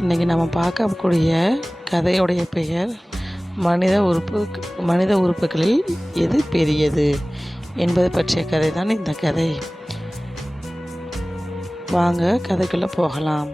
இன்றைக்கி நம்ம பார்க்கக்கூடிய கதையுடைய பெயர் மனித உறுப்பு மனித உறுப்புகளில் எது பெரியது என்பது பற்றிய கதை தான் இந்த கதை. வாங்க கதைக்குள்ளே போகலாம்.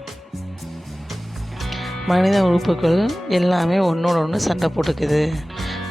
மனித உறுப்புகள் எல்லாமே ஒன்றோட ஒன்று சண்டை போட்டுக்குது.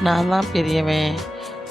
நான் தான் பெரியவன்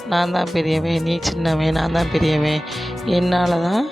நான் தான் பெரியவன் நீ சின்னவன் நான் தான் பெரியவன். என்னால் தான்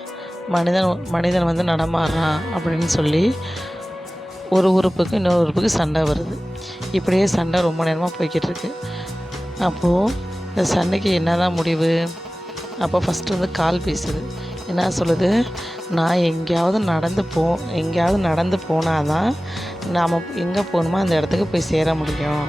மனிதன் மனிதன் வந்து நடமாடுறான் அப்படின்னு சொல்லி ஒரு உறுப்புக்கு இன்னொரு உறுப்புக்கு சண்டை வருது. இப்படியே சண்டை ரொம்ப நேரமாக போய்கிட்டு இருக்கு அப்போது இந்த சண்டைக்கு என்ன தான் முடிவு? அப்போ ஃபஸ்ட்டு வந்து கால் பேசுது. என்ன சொல்லுது? நான் எங்கேயாவது நடந்து போ எங்கேயாவது நடந்து போனால் தான் நாம் எங்கே போகணுமோ அந்த இடத்துக்கு போய் சேர முடியும்.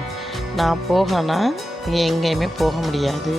நான் போகனா நீ எங்கேயுமே போக முடியாது.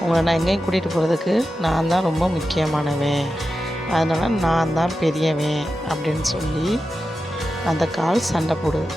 உங்களை நான் எங்கேயும் கூட்டிகிட்டு போகிறதுக்கு நான் தான் ரொம்ப முக்கியமானவன். அதனால் நான் தான் பெரியவன் அப்படின்னு சொல்லி அந்த கால் சண்டை போடுது.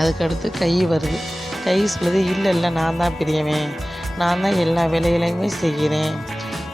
அதுக்கடுத்து கை வருது. கை சொல்லுது இல்லை இல்லை நான் தான் பெரியவன். நான் தான் எல்லா வேலைகளையுமே செய்கிறேன்.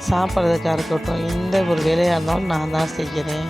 சாப்பிட்றதுக்காக இருக்கட்டும் எந்த ஒரு வேலையாக இருந்தாலும் நான் தான் செய்கிறேன்.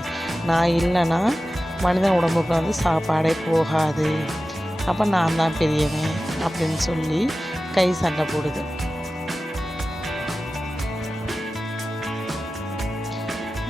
நான் இல்லைன்னா மனிதன் உடம்புக்கு வந்து சாப்பாடே போகாது. அப்போ நான் தான் பெரியவன் அப்படின்னு சொல்லி கை சண்டை போடுது.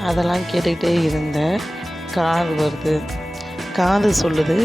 அதெல்லாம் கேட்டுக்கிட்டே இருந்த கார் வருது. காது சொல்லுது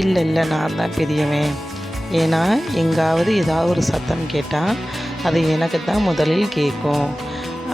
இல்லை இல்லை நான் தான் பெரியவன். ஏன்னா எங்காவது ஏதாவது ஒரு சத்தம் கேட்டால் அது எனக்கு தான் முதலில் கேட்கும்.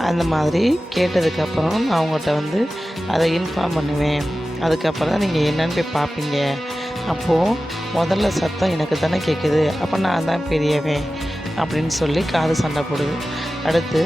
அந்த மாதிரி கேட்டதுக்கப்புறம் நான் அவங்கள்ட்ட வந்து அதை இன்ஃபார்ம் பண்ணுவேன். அதுக்கப்புறம் தான் நீங்கள் என்னன்னு போய் பார்ப்பீங்க. அப்போது முதல்ல சத்தம் எனக்கு தானே கேட்குது. அப்போ நான் தான் பெரியவேன் அப்படின்னு சொல்லி காது சண்டை போடுது. அடுத்து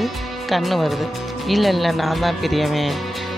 கண் வருது. இல்லை இல்லை நான் தான் பெரியவேன்.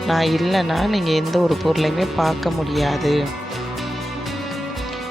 நான் இல்லைன்னா நீங்கள் எந்த ஒரு பொருளையுமே பார்க்க முடியாது.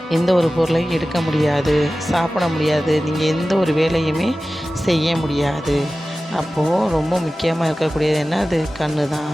எந்த ஒரு பொருளையும் எடுக்க முடியாது. சாப்பிட முடியாது. நீங்கள் எந்த ஒரு வேலையுமே செய்ய முடியாது. அப்போது ரொம்ப முக்கியமாக இருக்கக்கூடியது என்ன அது கண்ணு தான்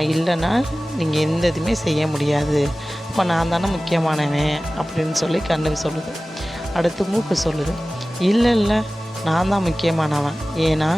இல்லைன்னா நீங்கள் எந்த இதுவுமே செய்ய முடியாது. அப்போ நான் தானே முக்கியமானவன் அப்படின்னு சொல்லி கண்ணுக்கு சொல்லுது. அடுத்து மூக்கு சொல்லுது. இல்லை இல்லை. நான் தான் முக்கியமானவன். ஏன்னா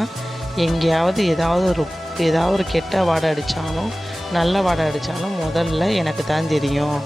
எங்கேயாவது ஏதாவது ஒரு ஏதாவது ஒரு கெட்ட வாடை அடித்தாலும் நல்ல வாடை அடித்தாலும் முதல்ல எனக்கு தான் தெரியும்.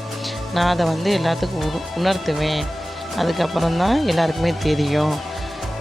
நான் அதை வந்து எல்லாத்துக்கும் உரு உணர்த்துவேன். அதுக்கப்புறம் தான் எல்லாருக்குமே தெரியும்.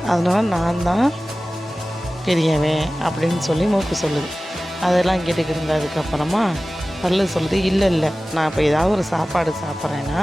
அதனால் நான் தான் பெரியவன் அப்படின்னு சொல்லி மூக்கு சொல்லுது. அதெல்லாம் கேட்டுக்கிட்டு இருந்ததுக்கப்புறமா பல்லு சொல்லுது இல்லை இல்லை நான் இப்போ ஏதாவது ஒரு சாப்பாடு சாப்பிட்றேன்னா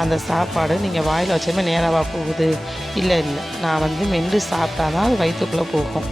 அந்த சாப்பாடு நீங்கள் வாயில் வச்சோமே நேராக போகுது? இல்லை இல்லை நான் வந்து மென்று சாப்பிட்டா தான் அது வயிற்றுக்குள்ளே போகும்.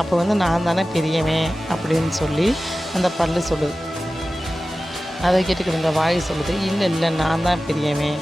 அப்போ வந்து நான் தானே பெரியவன் அப்படின்னு சொல்லி அந்த பல்லு சொல்லுது. அதை கேட்டுக்கிட்டு இந்த வாய் சொல்லுது. இல்லை இல்லை நான் தான் பெரியவன்.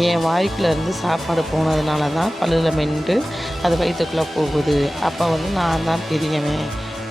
என் வாய்க்குள்ளேருந்து சாப்பாடு போனதுனால தான் பல்லில் மென்று அது வயிற்றுக்குள்ளே போகுது. அப்போ வந்து நான் தான் பெரியவன்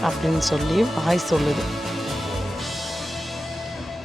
அப்படின்னு சொல்லி வாய் சொல்லுது.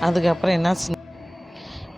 அதுக்கப்புறம் என்ன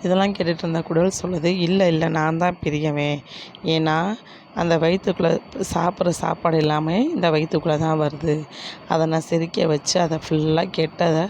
இதெல்லாம் கேட்டுட்டு இருந்த குடல் சொல்லுது இல்லை இல்லை நான் தான் பெரியவன் ஏன்னா அந்த வயிற்றுக்குள்ளே சாப்பிட்ற சாப்பாடு எல்லாமே இந்த வயிற்றுக்குள்ளே தான் வருது. அதை நான் செரிக்க வச்சு அதை ஃபுல்லாக கெட்டதை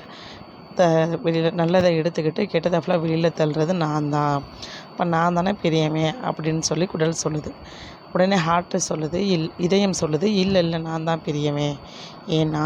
த வெளியில் நல்லதை எடுத்துக்கிட்டு கெட்டதை ஃபுல்லாக வெளியில் தள்ளுறது நான் தான். இப்போ நான் தானே பெரியவன் அப்படின்னு சொல்லி குடல் சொல்லுது. உடனே ஹார்ட்டு சொல்லுது இல் இதயம் சொல்லுது இல்லை இல்லை நான் தான் பெரியவன் ஏன்னா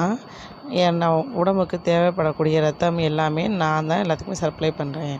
என் உடம்புக்கு தேவைப்படக்கூடிய ரத்தம் எல்லாமே நான் தான் எல்லாத்துக்குமே சப்ளை பண்ணுறேன்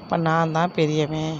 அப்போ நான் தான் பெரியவன்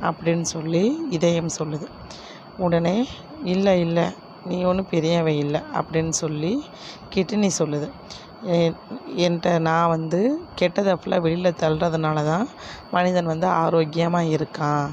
அப்படின்னு சொல்லி இதயம் சொல்லுது. உடனே இல்லை இல்லை நீ ஒன்றும் பெரியவன் இல்லை அப்படின்னு சொல்லி கிட்னி சொல்லுது. என்கிட்ட நான் வந்து கெட்டதை ஃபுல்லாக வெளியில் தள்ளுறதுனால தான் மனிதன் வந்து ஆரோக்கியமாக இருக்கான்.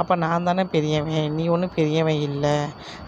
அப்போ நான் தானே பெரியவன் நீ ஒன்றும் பெரியவன் இல்லை.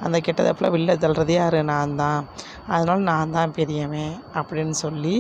அந்த கெட்டதை ஃபுல்லாக வெளியில் தள்ளுறது யார்? நான் தான். அதனால் நான் தான் பெரியவன் அப்படின்னு சொல்லி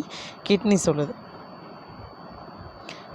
கிட்னி சொல்லுது.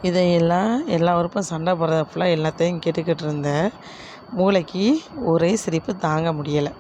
இதையெல்லாம் எல்லா உறுப்பும் சண்டை போடுறத ஃபுல்லாக எல்லாத்தையும் கேட்டுக்கிட்டு இருந்த மூளைக்கு ஒரே சிரிப்பு தாங்க முடியலை.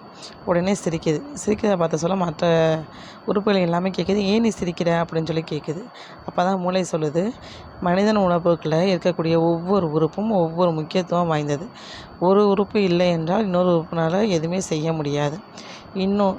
உடனே சிரிக்குது. சிரிக்கிறத பார்த்த சொல்ல மற்ற உறுப்புகள் எல்லாமே கேட்குது ஏன் நீ சிரிக்கிற? அப்படின்னு சொல்லி கேட்குது அப்போ தான் மூளை சொல்லுது மனிதன் உணவுக்குள்ள இருக்கக்கூடிய ஒவ்வொரு உறுப்பும் ஒவ்வொரு முக்கியத்துவம் வாய்ந்தது. ஒரு உறுப்பு இல்லை என்றால் இன்னொரு உறுப்பினால் எதுவுமே செய்ய முடியாது. இன்னும்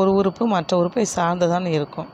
ஒரு உறுப்பு மற்ற உறுப்பை சார்ந்து தான் இருக்கும்.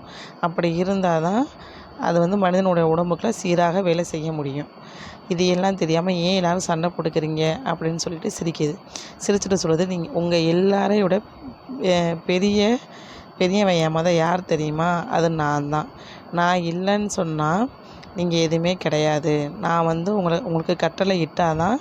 அப்படி இருந்தால் தான் அது வந்து மனிதனுடைய உடம்புக்குள்ள சீராக வேலை செய்ய முடியும். இது எல்லாம் தெரியாமல் ஏன் எல்லோரும் சண்டை போட்டுக்கிறீங்க? அப்படின்னு சொல்லிட்டு சிரிக்குது. சிரிச்சுட்டு சொல்கிறது நீங்கள் உங்கள் எல்லாரையோட பெரிய பெரியவன் என் மொதல் யார் தெரியுமா? அது நான் தான். நான் இல்லைன்னு சொன்னால் நீங்கள் எதுவுமே கிடையாது. நான் வந்து உங்களை உங்களுக்கு கட்டளை இட்டால் தான்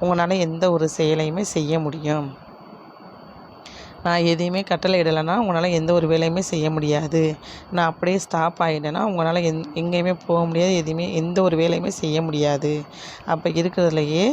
உங்களால் எந்த ஒரு செயலையுமே செய்ய முடியும். நான் எதையுமே கட்டளை இடலைன்னா உங்களால் எந்த ஒரு வேலையுமே செய்ய முடியாது. நான் அப்படியே ஸ்டாப் ஆகிட்டேன்னா உங்களால் எந் எங்கேயுமே போக முடியாது எதுவுமே எந்த ஒரு வேலையுமே செய்ய முடியாது. அப்போ இருக்கிறதுலையே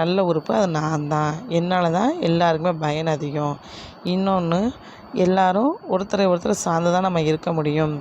நல்ல உறுப்பு அது நான் தான். என்னால் தான் எல்லாருக்குமே பயன் அதிகம். இன்னொன்று எல்லாரும் ஒருத்தரை ஒருத்தர் சார்ந்து தான் நம்ம இருக்க முடியும்.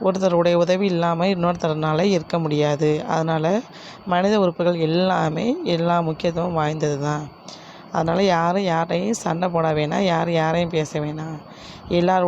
ஒருத்தருடைய உதவி இல்லாமல் இன்னொருத்தர்னால இருக்க முடியாது. அதனால் மனித உறுப்புகள் எல்லாமே எல்லா முக்கியத்துவம் வாய்ந்தது தான். அதனால் யாரும் யார்டையும் சண்டை போட வேணாம். யாரும் யாரையும் பேச வேணாம். எல்லார்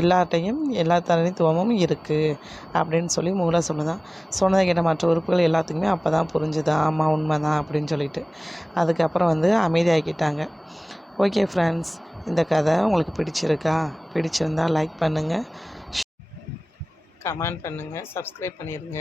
எல்லார்ட்டையும் எல்லா தனித்துவமும் இருக்குது அப்படின்னு சொல்லி மூளை சொல்லுதான் சொன்னதை கேட்ட மற்ற உறுப்புகள் எல்லாத்துக்குமே அப்போ தான் புரிஞ்சுது. ஆமாம் உண்மை தான் அப்படின்னு சொல்லிட்டு. அதுக்கப்புறம் வந்து அமைதியாக்கிட்டாங்க. ஓகே ஃப்ரெண்ட்ஸ் இந்த கதை உங்களுக்கு பிடிச்சிருக்கா? பிடிச்சிருந்தா லைக் பண்ணுங்கள் கமெண்ட் பண்ணுங்கள் சப்ஸ்கிரைப் பண்ணிடுங்க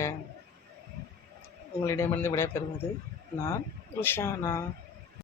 உங்களிடமிருந்து விடைபெறுவது நான் ருஷானா.